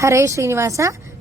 ಹರೇ ಶ್ರೀನಿವಾಸ,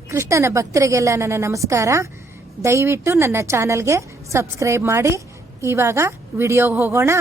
ಕೃಷ್ಣನ ಭಕ್ತರಿಗೆಲ್ಲ ನನ್ನ ನಮಸ್ಕಾರ. ದಯವಿಟ್ಟು ನನ್ನ ಚಾನಲ್ಗೆ ಸಬ್ಸ್ಕ್ರೈಬ್ ಮಾಡಿ. ಇವಾಗ ವಿಡಿಯೋಗೆ ಹೋಗೋಣ.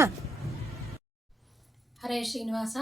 ಹರೇ ಶ್ರೀನಿವಾಸ,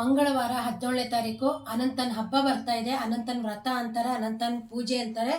ಮಂಗಳವಾರ ಹದಿನೇಳನೇ ತಾರೀಕು ಅನಂತನ ಹಬ್ಬ ಬರ್ತಾ ಇದೆ. ಅನಂತನ ವ್ರತ ಅಂತಾರೆ, ಅನಂತನ ಪೂಜೆ ಅಂತಾರೆ.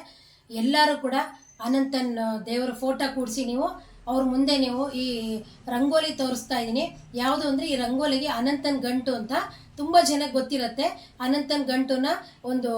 ಎಲ್ಲರೂ ಕೂಡ ಅನಂತನ ದೇವರ ಫೋಟೋ ಕೂಡಿಸಿ ನೀವು ಅವ್ರ ಮುಂದೆ ನೀವು ಈ ರಂಗೋಲಿ ತೋರಿಸ್ತಾ ಇದ್ದೀನಿ. ಯಾವುದು ಅಂದರೆ ಈ ರಂಗೋಲಿಗೆ ಅನಂತನ್ ಗಂಟು ಅಂತ ತುಂಬ ಜನಕ್ಕೆ ಗೊತ್ತಿರುತ್ತೆ. ಅನಂತನ್ ಗಂಟುನ ಒಂದು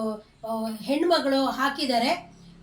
ಹೆಣ್ಮಗಳು ಹಾಕಿದ್ದಾರೆ.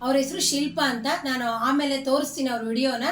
ಅವ್ರ ಹೆಸರು ಶಿಲ್ಪ ಅಂತ ನಾನು ಆಮೇಲೆ ತೋರಿಸ್ತೀನಿ ಅವ್ರ ವಿಡಿಯೋನ.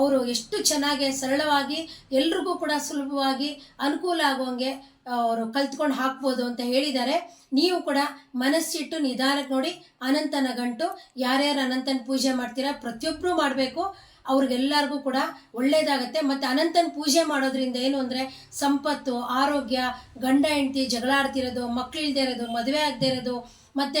ಅವರು ಎಷ್ಟು ಚೆನ್ನಾಗಿ ಸರಳವಾಗಿ, ಎಲ್ರಿಗೂ ಕೂಡ ಸುಲಭವಾಗಿ ಅನುಕೂಲ ಆಗುವಂಗೆ ಅವರು ಕಲ್ತ್ಕೊಂಡು ಹಾಕ್ಬೋದು ಅಂತ ಹೇಳಿದ್ದಾರೆ. ನೀವು ಕೂಡ ಮನಸ್ಸಿಟ್ಟು ನಿಧಾನಕ್ಕೆ ನೋಡಿ ಅನಂತನ ಗಂಟು. ಯಾರ್ಯಾರು ಅನಂತನ ಪೂಜೆ ಮಾಡ್ತೀರಾ ಪ್ರತಿಯೊಬ್ಬರೂ ಮಾಡಬೇಕು. ಅವ್ರಿಗೆಲ್ಲರಿಗೂ ಕೂಡ ಒಳ್ಳೇದಾಗತ್ತೆ. ಮತ್ತು ಅನಂತನ ಪೂಜೆ ಮಾಡೋದ್ರಿಂದ ಏನು ಅಂದರೆ ಸಂಪತ್ತು, ಆರೋಗ್ಯ, ಗಂಡ, ಹೆಂಡತಿ ಜಗಳ ಆಡ್ತಿರೋದು ಮಕ್ಳಿಲ್ದೇ ಇರೋದು, ಮದುವೆ ಆಗದೆ ಇರೋದು, ಮತ್ತು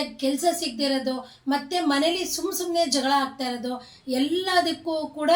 ಕೆಲಸ ಸಿಗದೆ ಇರೋದು, ಮತ್ತು ಮನೇಲಿ ಸುಮ್ಮ ಸುಮ್ಮನೆ ಜಗಳ ಆಗ್ತಾ ಇರೋದು, ಎಲ್ಲದಕ್ಕೂ ಕೂಡ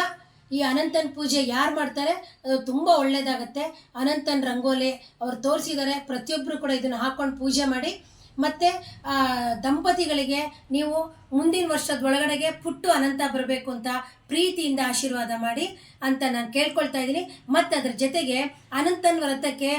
ಈ ಅನಂತನ ಪೂಜೆ ಯಾರು ಮಾಡ್ತಾರೆ? ಅದು ತುಂಬ ಒಳ್ಳೆಯದಾಗುತ್ತೆ ಅನಂತನ ರಂಗೋಲಿ ಅವ್ರು ತೋರಿಸಿದ್ದಾರೆ. ಪ್ರತಿಯೊಬ್ಬರು ಕೂಡ ಇದನ್ನು ಹಾಕ್ಕೊಂಡು ಪೂಜೆ ಮಾಡಿ ಮತ್ತು ದಂಪತಿಗಳಿಗೆ ನೀವು ಮುಂದಿನ ವರ್ಷದ ಒಳಗಡೆಗೆ ಪುಟ್ಟು ಅನಂತ ಬರಬೇಕು ಅಂತ ಪ್ರೀತಿಯಿಂದ ಆಶೀರ್ವಾದ ಮಾಡಿ ಅಂತ ನಾನು ಕೇಳ್ಕೊಳ್ತಾ ಇದ್ದೀನಿ. ಮತ್ತು ಅದ್ರ ಜೊತೆಗೆ ಅನಂತನ ವ್ರತಕ್ಕೆ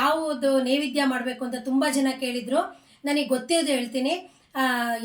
ಯಾವುದು ನೈವೇದ್ಯ ಮಾಡಬೇಕು ಅಂತ ತುಂಬ ಜನ ಕೇಳಿದರು. ನನಗೆ ಗೊತ್ತಿರೋದು ಹೇಳ್ತೀನಿ.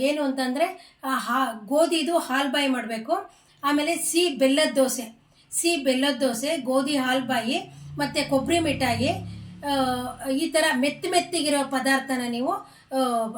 ಏನು ಅಂತಂದರೆ ಹಾ, ಗೋಧಿದು ಹಾಲ್ಬಾಯಿ ಮಾಡಬೇಕು. ಆಮೇಲೆ ಸಿಹಿ ಬೆಲ್ಲದ ದೋಸೆ. ಸಿಹಿ ಬೆಲ್ಲದ ದೋಸೆ, ಗೋಧಿ ಹಾಲ್ಬಾಯಿ, ಮತ್ತು ಕೊಬ್ಬರಿ ಮಿಠಾಯಿ ಈ ಥರ ಮೆತ್ತ ಮೆತ್ತಿಗಿರೋ ಪದಾರ್ಥನ ನೀವು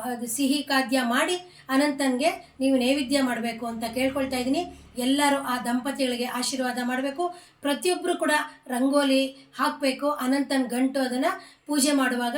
ಅದು ಸಿಹಿ ಖಾದ್ಯ ಮಾಡಿ ಅನಂತನಿಗೆ ನೀವು ನೈವೇದ್ಯ ಮಾಡಬೇಕು ಅಂತ ಕೇಳ್ಕೊಳ್ತಾ ಇದ್ದೀನಿ. ಎಲ್ಲರೂ ಆ ದಂಪತಿಗಳಿಗೆ ಆಶೀರ್ವಾದ ಮಾಡಬೇಕು. ಪ್ರತಿಯೊಬ್ಬರು ಕೂಡ ರಂಗೋಲಿ ಹಾಕಬೇಕು, ಅನಂತನ ಗಂಟು ಅದನ್ನು ಪೂಜೆ ಮಾಡುವಾಗ.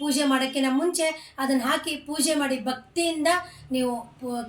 ಪೂಜೆ ಮಾಡೋಕ್ಕಿಂತ ಮುಂಚೆ ಅದನ್ನು ಹಾಕಿ ಪೂಜೆ ಮಾಡಿ ಭಕ್ತಿಯಿಂದ ನೀವು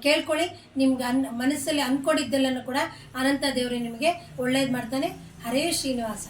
ಕೇಳ್ಕೊಳ್ಳಿ. ನಿಮ್ಗೆ ಅನ್, ಮನಸ್ಸಲ್ಲಿ ಅಂದ್ಕೊಂಡಿದ್ದೆಲ್ಲನೂ ಕೂಡ ಅನಂತ ದೇವರು ನಿಮಗೆ ಒಳ್ಳೇದು ಮಾಡ್ತಾನೆ. ಹರೇ ಶ್ರೀನಿವಾಸ.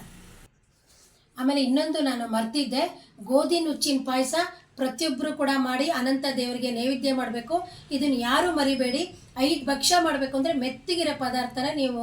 ಆಮೇಲೆ ಇನ್ನೊಂದು ನಾನು ಮರ್ತಿದ್ದೆ, ಗೋಧಿ ನುಚ್ಚಿನ ಪಾಯಸ ಪ್ರತಿಯೊಬ್ಬರು ಕೂಡ ಮಾಡಿ ಅನಂತ ದೇವರಿಗೆ ನೈವೇದ್ಯ ಮಾಡಬೇಕು. ಇದನ್ನು ಯಾರೂ ಮರಿಬೇಡಿ. ಐದು ಭಕ್ಷ್ಯ ಮಾಡಬೇಕು ಅಂದರೆ ಮೆತ್ತಗಿರೋ ಪದಾರ್ಥನ ನೀವು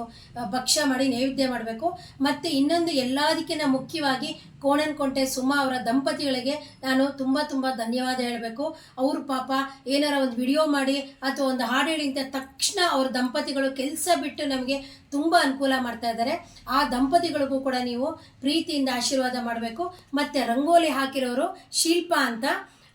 ಭಕ್ಷ್ಯ ಮಾಡಿ ನೈವೇದ್ಯ ಮಾಡಬೇಕು. ಮತ್ತು ಇನ್ನೊಂದು ಎಲ್ಲದಕ್ಕಿಂತ ಮುಖ್ಯವಾಗಿ ಕೋಣನ್ಕೊಂಟೆ ಸುಮಾ ಅವರ ದಂಪತಿಗಳಿಗೆ ನಾನು ತುಂಬ ತುಂಬ ಧನ್ಯವಾದ ಹೇಳಬೇಕು. ಅವರು ಪಾಪ ಏನಾರ ಒಂದು ವಿಡಿಯೋ ಮಾಡಿ ಅಥವಾ ಒಂದು ಹಾಡು ಹೇಳಿದ ತಕ್ಷಣ ಅವ್ರ ದಂಪತಿಗಳು ಕೆಲಸ ಬಿಟ್ಟು ನಮಗೆ ತುಂಬ ಅನುಕೂಲ ಮಾಡ್ತಾ ಇದ್ದಾರೆ. ಆ ದಂಪತಿಗಳಿಗೂ ಕೂಡ ನೀವು ಪ್ರೀತಿಯಿಂದ ಆಶೀರ್ವಾದ ಮಾಡಬೇಕು. ಮತ್ತು ರಂಗೋಲಿ ಹಾಕಿರೋರು ಶಿಲ್ಪ ಅಂತ.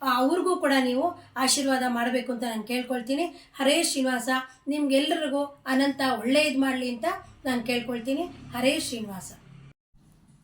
ಅವ್ರಿಗೂ ಕೂಡ ನೀವು ಆಶೀರ್ವಾದ ಮಾಡಬೇಕು ಅಂತ ನಾನು ಕೇಳ್ಕೊಳ್ತೀನಿ. ಹರೇ ಶ್ರೀನಿವಾಸ, ನಿಮ್ಗೆಲ್ರಿಗೂ ಅನಂತ ಒಳ್ಳೆಯದು ಮಾಡಲಿ ಅಂತ ನಾನು ಕೇಳ್ಕೊಳ್ತೀನಿ. ಹರೇ ಶ್ರೀನಿವಾಸ.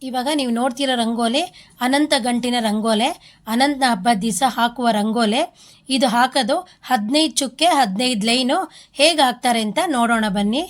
ಇವಾಗ ನೀವು ನೋಡ್ತಿರೋ ರಂಗೋಲಿ ಅನಂತ ಗಂಟಿನ ರಂಗೋಲೆ ಅನಂತ ಹಬ್ಬದ ದಿವಸ ಹಾಕುವ ರಂಗೋಲೆ. ಇದು ಹಾಕೋದು ಹದಿನೈದು ಚುಕ್ಕೆ ಹದಿನೈದು ಲೈನು ಹೇಗೆ ಹಾಕ್ತಾರೆ ಅಂತ ನೋಡೋಣ ಬನ್ನಿ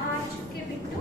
ಆ ಚುಕ್ಕೆ ಬಿಟ್ಟು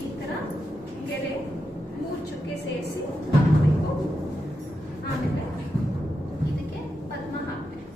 ಈ ಥರ ಗೆರೆ ಮೂರು ಚುಕ್ಕೆ ಸೇರಿಸಿ ಹಾಕಬೇಕು ಆಮೇಲೆ ಇದಕ್ಕೆ ಪದ್ಮ ಹಾಕಬೇಕು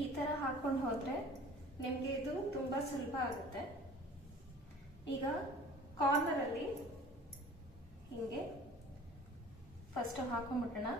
ಈ ಥರ ಹಾಕ್ಕೊಂಡು ಹೋದರೆ ನಿಮಗೆ ಇದು ತುಂಬ ಸುಲಭ ಆಗುತ್ತೆ. ಈಗ ಕಾರ್ನರಲ್ಲಿ ಹೀಗೆ ಫಸ್ಟು ಹಾಕೊಂಡ್ಬಿಡೋಣ.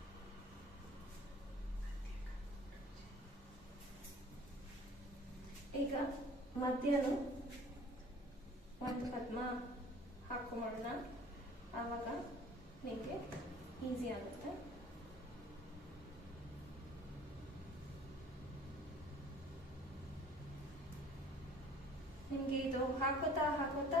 ನಿಮಗೆ ಇದು ಹಾಕೋತಾ ಹಾಕೋತಾ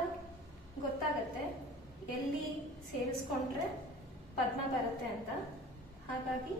ಗೊತ್ತಾಗತ್ತೆ. ಎಲ್ಲಿ ಸೇರಿಸ್ಕೊಂಡ್ರೆ ಪದ್ಮ ಬರುತ್ತೆ ಅಂತ. ಹಾಗಾಗಿ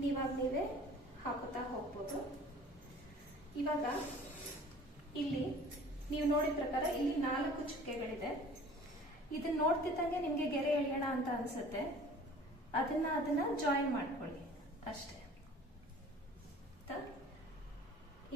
ನೀವಾಗ ನೀವೇ ಹಾಕೋತಾ ಹೋಗ್ಬೋದು. ಇವಾಗ ಇಲ್ಲಿ ನೀವು ನೋಡಿದ ಪ್ರಕಾರ ಇಲ್ಲಿ ನಾಲ್ಕು ಚುಕ್ಕೆಗಳಿದೆ. ಇದನ್ನ ನೋಡ್ತಿದ್ದಂಗೆ ನಿಮಗೆ ಗೆರೆ ಎಳೆಯೋಣ ಅಂತ ಅನ್ಸುತ್ತೆ. ಅದನ್ನ ಅದನ್ನ ಜಾಯಿನ್ ಮಾಡ್ಕೊಳ್ಳಿ. ಅಷ್ಟೇ?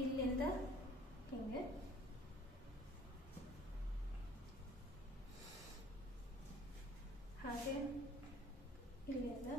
ಇಲ್ಲಿಂದ ಹಿಂಗೆ ಹಾಗೆ ಇಲ್ಲಿಂದ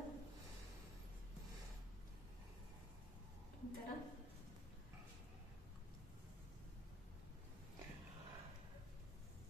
ಈ ಥರ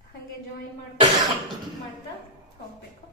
ಹಾಗೆ ಜಾಯಿನ್ ಮಾಡ್ತಾ ಮಾಡ್ತಾ ಹೋಗ್ಬೇಕು.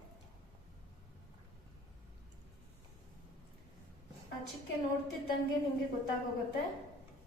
ಆ ಚಿಕ್ಕೆ ನೋಡ್ತಿದ್ದಂಗೆ ನಿಮಗೆ ಗೊತ್ತಾಗೋಗುತ್ತೆ.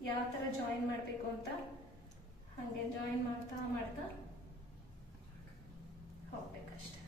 ಯಾವ ಥರ ಜಾಯಿನ್ ಮಾಡಬೇಕು ಅಂತ? ಹಾಗೆ ಜಾಯಿನ್ ಮಾಡ್ತಾ ಮಾಡ್ತಾ ಹೋಗ್ಬೇಕಷ್ಟೆ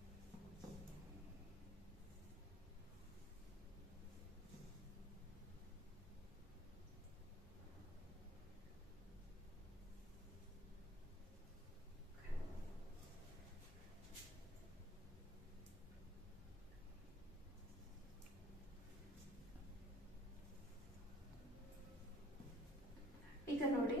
ಈಗ ನೋಡಿ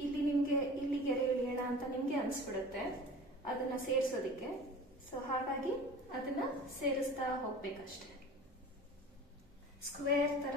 ಇಲ್ಲಿ ನಿಮಗೆ ಇಲ್ಲಿ ಗೆರೆ ಎಳೆಯೋಣ ಅಂತ ನಿಮಗೆ ಅನಿಸ್ಬಿಡುತ್ತೆ ಅದನ್ನ ಸೇರಿಸೋದಿಕ್ಕೆ. ಸೊ ಹಾಗಾಗಿ ಅದನ್ನ ಸೇರಿಸ್ತಾ ಹೋಗ್ಬೇಕಷ್ಟೆ. ಸ್ಕ್ವೇರ್ ತರ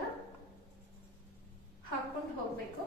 ಹಾಕೊಂಡು ಹೋಗ್ಬೇಕು.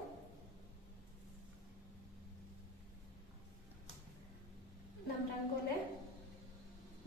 ನಮ್ಮ ರಂಗೋಲೆ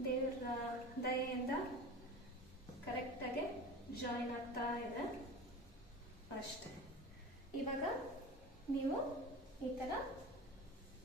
ದೇವರ ದಯೆಯಿಂದ ಕರೆಕ್ಟಾಗಿ ಜಾಯಿನ್ ಆಗ್ತಾ ಇದೆ. ಅಷ್ಟೇ. ಇವಾಗ ನೀವು ಈ ಥರ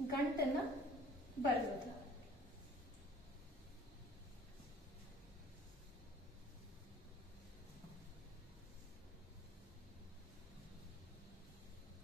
ಗಂಟನ್ನ ಬರ್ಬೋದು.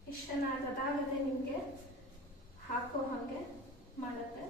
ಇಷ್ಟನಾಗದಾಗದೆ ನಿಮಗೆ ಹಾಕೋ ಹಾಗೆ ಮಾಡುತ್ತೆ.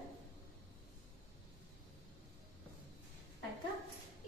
ಆಯ್ತಾ?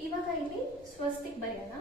ಇವಾಗ ಇಲ್ಲಿ ಸ್ವಸ್ತಿಕ್ ಬರೆಯೋಣ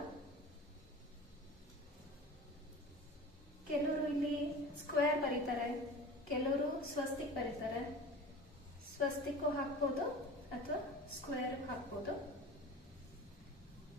ಕೆಲವರು ಇಲ್ಲಿ ಸ್ಕ್ವೇರ್ ಬರೀತಾರೆ ಕೆಲವರು ಸ್ವಸ್ತಿಕ್ ಬರೀತಾರೆ. ಸ್ವಸ್ತಿಕ್ಕು ಹಾಕ್ಬೋದು ಅಥವಾ ಸ್ಕ್ವೇರ್ ಹಾಕ್ಬೋದು.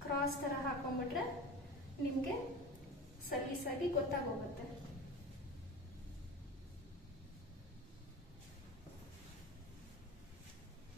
ಕ್ರಾಸ್ ಥರ ಹಾಕೊಂಡ್ಬಿಟ್ರೆ ನಿಮಗೆ ಸಲೀಸಾಗಿ ಗೊತ್ತಾಗೋಗುತ್ತೆ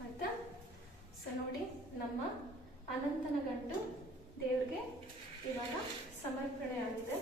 ಆಯ್ತಾ ಸೊ ನೋಡಿ ನಮ್ಮ ಅನಂತನ ಗಂಟು ದೇವ್ರಿಗೆ ಇವಾಗ ಸಮರ್ಪಣೆ ಆಗಿದೆ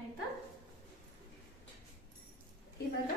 ಆಯ್ತಾ ಇವಾಗ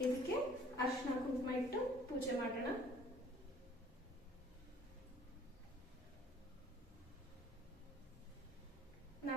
ಇದಕ್ಕೆ ಅರ್ಶಿನ ಕುಂಕುಮ ಇಟ್ಟು ಪೂಜೆ ಮಾಡೋಣ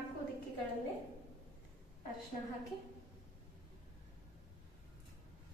ನಾಲ್ಕು ದಿಕ್ಕಿಗಳಲ್ಲಿ ಅರಿಶಿನ ಹಾಕಿ,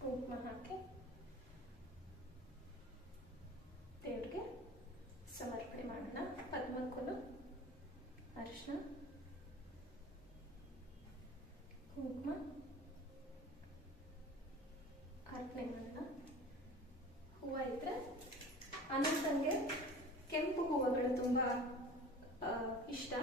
ಕುಂಕುಮ ಹಾಕಿ, ದೇವ್ರಿಗೆ ಸಮರ್ಪಣೆ ಮಾಡೋಣ. ಪದ್ಮಕ್ಕೂ ಅರಿಶಿನ ಕುಂಕುಮ ಅರ್ಪಣೆ ಮಾಡೋಣ ಹೂವು ಇದ್ರೆ ಅನಂತಂಗೆ ಕೆಂಪು ಹೂವುಗಳು ತುಂಬಾ ಇಷ್ಟ?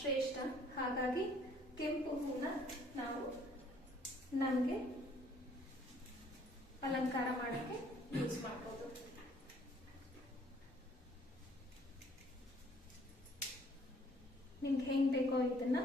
ಶ್ರೇಷ್ಠ. ಹಾಗಾಗಿ ಕೆಂಪು ಹೂವನ್ನ ನಾವು ನಮಗೆ ಅಲಂಕಾರ ಮಾಡೋಕ್ಕೆ ಯೂಸ್ ಮಾಡ್ಬೋದು. ನಿಮ್ಗೆ ಹೆಂಗ್ ಬೇಕೋ ಇದನ್ನ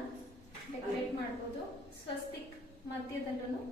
ಡೆಕೋರೇಟ್ ಮಾಡ್ಬೋದು. ಸ್ವಸ್ತಿಕ್ ಮಧ್ಯದಲ್ಲೂ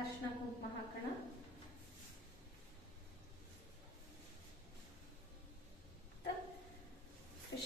ಅರ್ಶನ ಕುಂಕುಮ ಹಾಕೋಣ.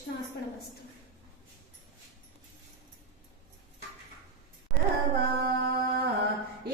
కృష్ణ ఆస్పణ వస్తు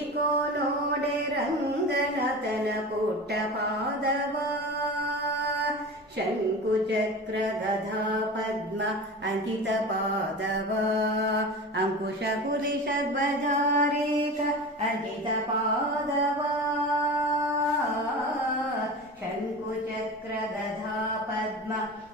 ఇకో నోడే రంగన తన పుట్ట పాదవా शङ्कुचक्रगधा पद्म अङ्कितपादवा अङ्कुशकुलिशद्वजारेख अङ्कितपादवा शङ्कुचक्रगधा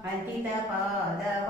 ಪಾದವ ಶಂಕುಚಕ್ರ ಗಧಾ ಪದ್ಮ ಅಂಕಿತ ಪಾದವ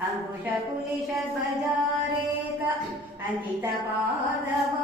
ಅಂಕುಶ ಕುಲಿಶ ಧ್ವಜಾರೇಖ ಅಂಕಿತ ಪಾದವ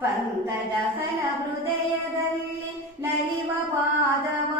ಪಂಕಜಸನ ಹೃದಯದಲ್ಲಿ ನಲಿವ ಪಾದವ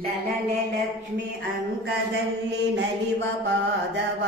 ಲಲನೆ ಲಕ್ಷ್ಮಿ ಅಂಕದಲ್ಲಿ ನಲಿವ ಪಾದವ.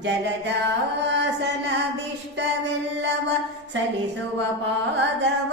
ಜಲಜಾಸನದಿಷ್ಟವೆಲ್ಲವ ಸಲಿಸುವ ಪಾದವ.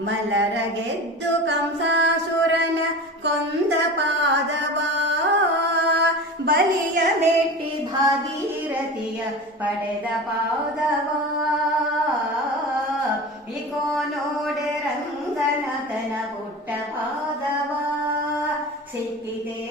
ಮಲರ ಗೆದ್ದು ಕಂಸಾಸುರನ ಕೊಂದ ಪಾದವ. ಬಲಿಯ ಮೆಟ್ಟಿ ಭಾಗೀರಥಿಯ ಪಡೆದ ಪಾದವ. सिद्धिदे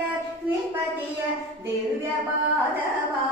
लक्ष्मीपति दिव्यपादवा पादवा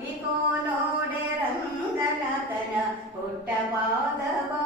इ को नो डेरङ्गनकन पट पादवा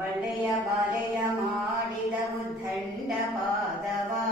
बलय बालय मादु दण्ड पादवा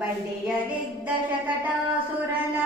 बलय दिग्दशकटासुरन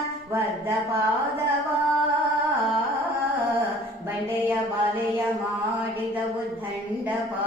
बलय माडिद उद्दण्डपा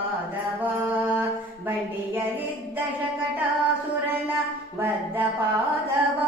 ಪಾದವ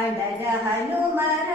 ಅಡಜ ಹನುಮರ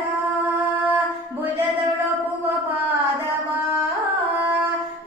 ಭುಜದೊಳಪುವ ಪಾದವ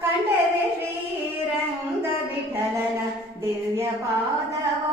ಕಂಡರೆ ಶ್ರೀರಂಗ ವಿಠಲನ ದಿವ್ಯ ಪಾದವ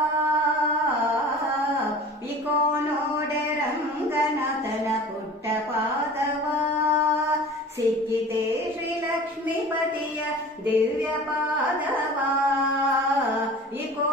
ಇಕೋ ನೋಡೆ ರಂಗನಾಥನ ಪುಟ್ಟ ಪಾದವ ಸಿಕ್ಕಿದೆ ಶ್ರೀ ಲಕ್ಷ್ಮೀಪತಿಯ ದಿವ್ಯ ಪಾದವ ಇಕೋ